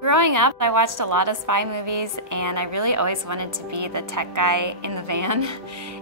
Growing up, I watched a lot of spy movies and I really always wanted to be the tech guy in the van.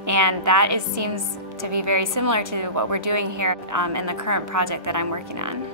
And that is, seems to be very similar to what we're doing here um, in the current project that I'm working on.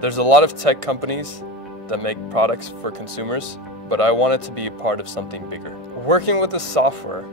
There's a lot of tech companies that make products for consumers, but I wanted to be a part of something bigger. Working with the software,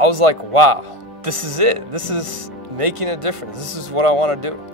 I was like, wow, this is it. This is making a difference. This is what I want to do.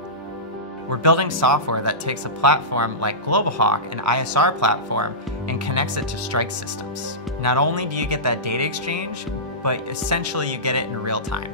We're building software that takes a platform like GlobalHawk, an ISR platform, and connects it to strike systems. Not only do you get that data exchange, but essentially you get it in real time.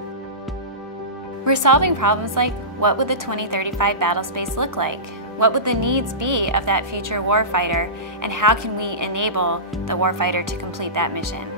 We're solving problems like what would the 2035 battle space look like? What would the needs be of that future warfighter? And how can we enable the warfighter to complete that mission?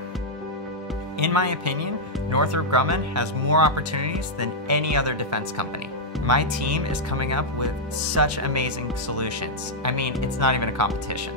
In my opinion, Northrop Grumman has more opportunities than any other defense company. My team is coming up with such amazing solutions. I mean, it's not even a competition.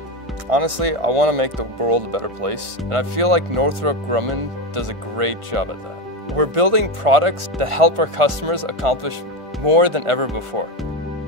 Honestly, I want to make the world a better place, and I feel like Northrop Grumman does a great job at that. We're building products that help our customers accomplish more than ever before.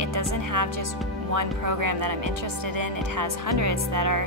It doesn't have just one program that I'm interested in, it has hundreds that are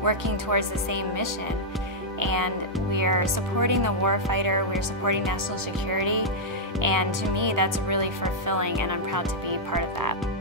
working towards the same mission. And we are supporting the warfighter, we're supporting national security, and to me, that's really fulfilling, and I'm proud to be part of that.